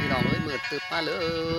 พี่น้องเอ้ยมืดตึบมาเล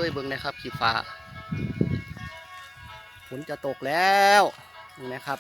ยเบิ่งนะครับขีฟ้าฝนจะตกแล้วนี่นะครับ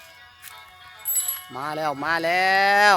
มาแล้วมาแล้ว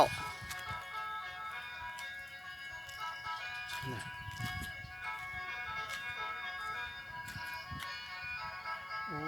โอ้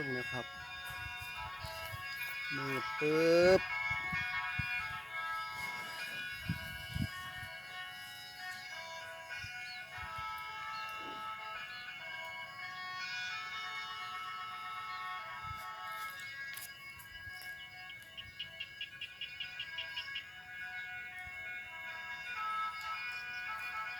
ยนะครับมืดตึบ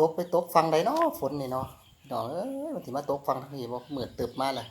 ตกไปตกฟังใดเนาะฝนนี่เนาะดอกเอ้ยมันสิมาตกฟังทางนี้บ่เหมือนตึบมาเลย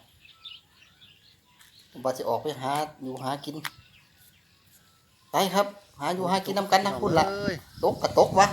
บ่สิออกไปหาอยู่หากินไปครับ หาอยู่หากินนำกันทั้งคุณละตกก็ตกวะ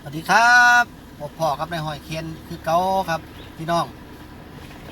สวัสดีครับพ่อพ่อครับนายหอยเคนคือเก่าครับ พี่น้อง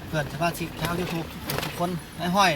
เพื่อนสมาชิกชาวยูทูบทุกคนนายห้อย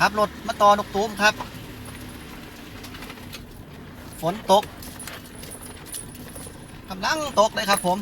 ขับรถมาต่อนกตูมครับ ฝนตกกำลังตกเลยครับผม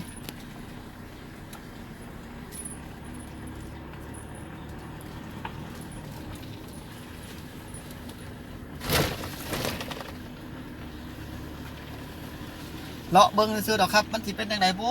เลาะเบิ้งซื้อดอกครับ มันสิเป็นยังไงโบ้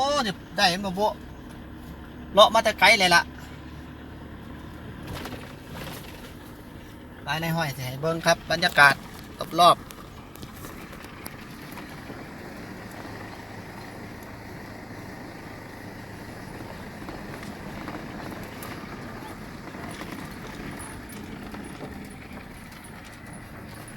ได้เห็นบ่โบ้เลาะมาแต่ไกลเลยล่ะ ไปในห้อยสิให้เบิ้งครับ บรรยากาศรอบๆ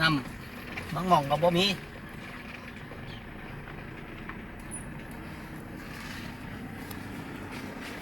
นำบางหม่องกับบ่มี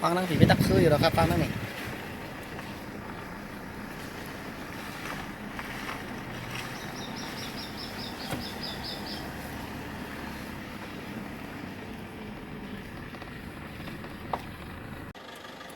ฟังนั่งผีไม่ตักคืออยู่แล้วครับฟังนั่งนี่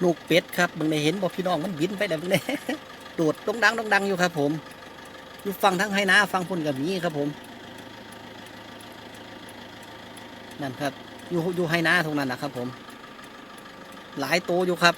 ลูกเป็ดครับมึงได้เห็นบอกพี่น้องมันบินไปแล้วมึงได้โดดดงดังดงดังอยู่ครับ ผมอยู่ฟังทั้งไฮนาฟังพุ่นกับนี้ครับผมนั่นครับอยู่อยู่ไฮนาตรงนั้นนะครับผม หลายโตวอยู่ครับ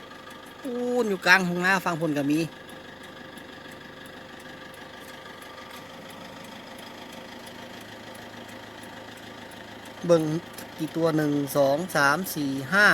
อูนอยู่กลางทุ่งนาฟังพุ่นกับมี เบิ่งกี่ตัวหนึ่งสองสามสี่ห้า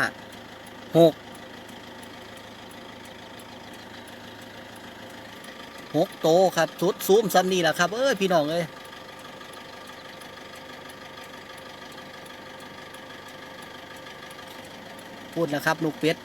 หกหกโตครับสุดซูมซ้ำนี่แหละครับ เอ้ยพี่น้องเอ้ย พูดนะครับ ลูกเป็ด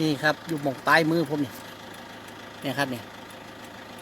นี่ครับอยู่มองปลายมือผมนี่เนี่ยครับเนี่ย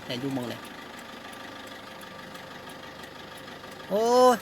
แต่อยู่มองเลยโอ้ย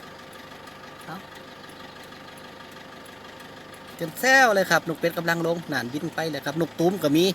เต็มแซวเลยครับนกเป็ดกำลังลงหนานบินไปเลยครับนกตูมก็มี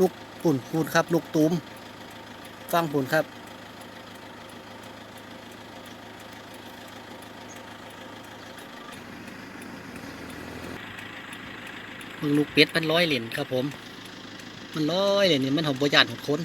ลูกปุ่นปูนครับนกตูมฟังปุ่นครับ มึงลูกเป็ดมันร้อยเหรียญครับผม มันร้อยเหรียญนี่มันหอมบยานหกคน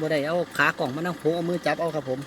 บ่ได้เอาขากล่องมานั่งโผล่เอามือจับเอาครับผม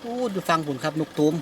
โอ้ดูฟังผุนครับนกตูม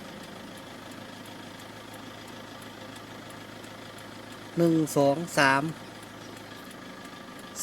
หนึ่งสองสาม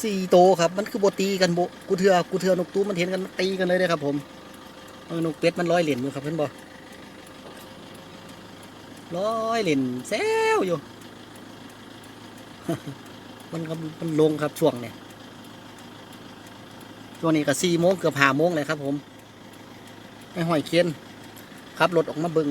สี่โตครับ มันคือโบตีกันโบกูเถือกูเถือนกตูมมันเห็นกันมันตีกันเลยเลยครับผมนกเป็ดมันร้อยเหรียญอยู่ครับเพื่อนบอร้อยเหรียญแซวอยู่ มันก็มันลงครับช่วงเนี่ยช่วงนี้ก็สี่โมงเกือบห้าโมงเลยครับ ผมไอ้หอยเคียนขับรถออกมาบิง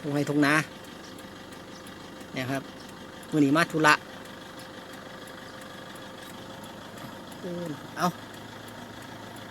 ตรงไห้ทงนาเนี่ยครับมือนีมาธุระ เนเอา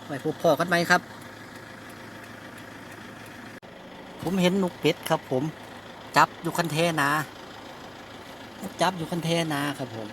ไว้พกพ่อกันไหมครับ ผมเห็นนกเป็ดครับ ผม จับอยู่คันเทนาจับอยู่คันเทนาครับผม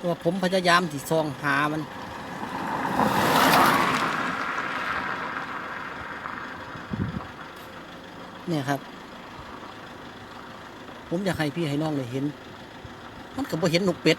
ตัวผมพยายามที่ซองหามันเนี่ยครับ ผมอยากให้พี่ให้น้องเลยเห็น มันกับ่เห็นนกเป็ด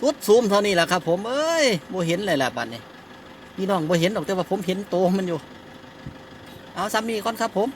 สุดซูมเท่านี้แหละครับ ผมเอ้ยบ่เห็นเลยแหละบัดนี้พี่น้องบ่เห็นหรอกแต่ว่าผมเห็นโตมันอยู่ เอาซ้ำนี้ก่อนครับผม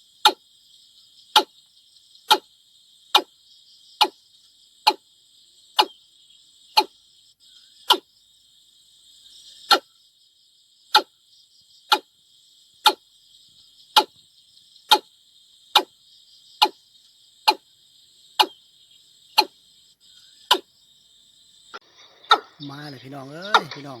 มาเลยพี่น้องเอ้ยพี่น้อง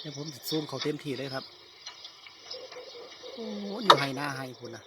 เดี๋ยวผมสิซูมเขาเต็มที่เลยครับโอ้โหอยู่ไฮหน้าไฮคุณนะ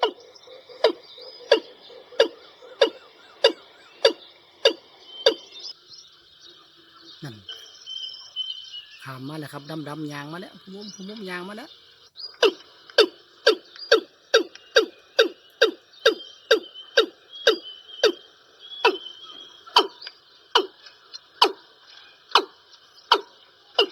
นั่นขามมาเลยครับดำดำยางมาแล้วผมมุมผมมุมยางมาแล้ว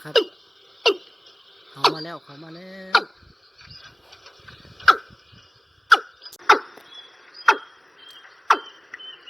นะครับ เขามาแล้วเขามาแล้ว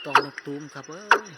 ตองนกตูมครับเอ้ย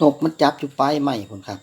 นกมันจับอยู่ปลายไม้ผมครับ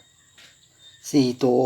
สี่ตัว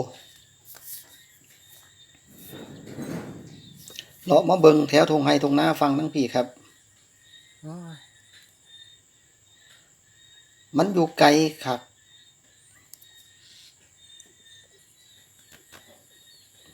เลาะมาเบิงแถวทงไฮทงหน้าฟังทั้งพี่ครับ มันอยู่ไกลครับ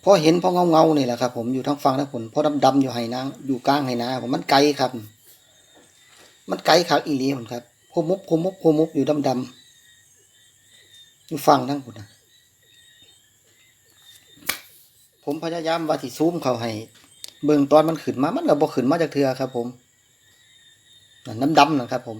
พอเห็นพอเงาเงานี่แหละครับ ผมอยู่ทั้งฟังทั้งผลพอดำดำอยู่ไห้นางอยู่กลางไห้นาผมมันไกลครับ มันไกลคักอีหลีผมครับโคมุกโคมุกโคมุกอยู่ดำดำ ฟังทั้งผลนะผมพยายามว่าที่ซูมเขาให้ เบิ่งตอนมันขึ้นมา มันก็บ่ขึ้นมาจากเทือครับ ผมน้ำดำนะครับ ผม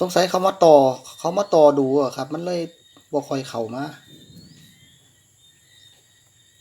สงสัยเขามาต่อ เขามาต่อดูอะครับ มันเลยบ่คอยเข้ามา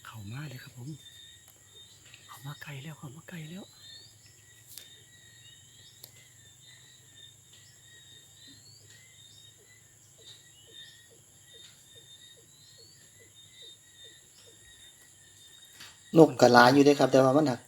เข้ามาเลยครับผม เข้ามาไกลแล้วเข้ามาไกลแล้ว นกกระลายอยู่เด้ครับ แต่ว่ามันหัก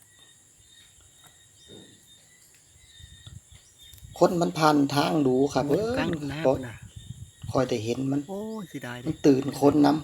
คนมันผ่านทางดูครับเออกลางหน้าพอพุ่นน่ะคอยแต่เห็นมันโอ้ยเสียดายมัเด้นตื่นคนน้ำ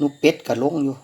นุกเป็ดกับลงอยู่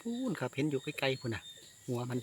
พูนครับเห็นอยู่ใกล้ๆพุ่นน่ะ หัวมัน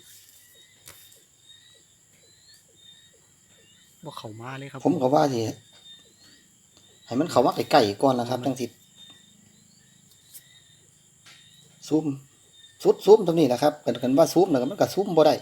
บ่เข้ามาเลยครับ ผมก็ว่าสิ ให้มันเขาว่าไก่ๆก่อนละครับจังสิซูมสุดซูมตรงนี้แหละครับกันกันว่าซูมแล้วก็มันก็ซูมบ่ได้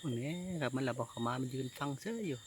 พุ่นนี้ครับมันละบ่เข้ามามันยืนฟังเสื้ออยู่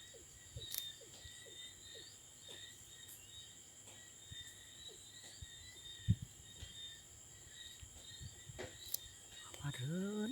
เข้ามาเถิน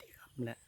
ที่คำแหละมือที่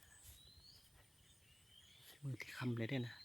คำเลยเด้นะ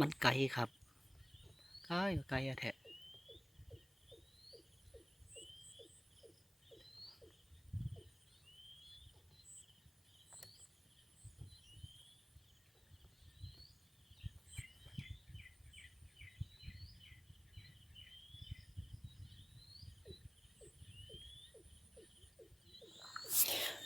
มันไกลครับไกลไกลอะแท้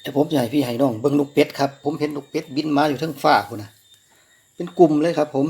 ดี๋ยวผมจะให้พี่ให้น้องเบิ่งนกเป็ดครับ ผมเห็นนกเป็ดบินมาอยู่เทั้งฟ้าพุ่นนะเป็นกลุ่มเลยครับผม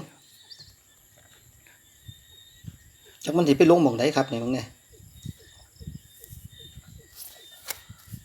จักมันสิไปลงหม่องไหนครับเนี่ยมึงเนี่ย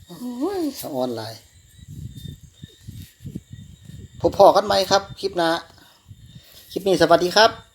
โอ้ยสะออนหลายพบพอกันไหมครับ คลิปหน้า คลิปนี้สวัสดีครับ